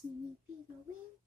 Can you feel the wind?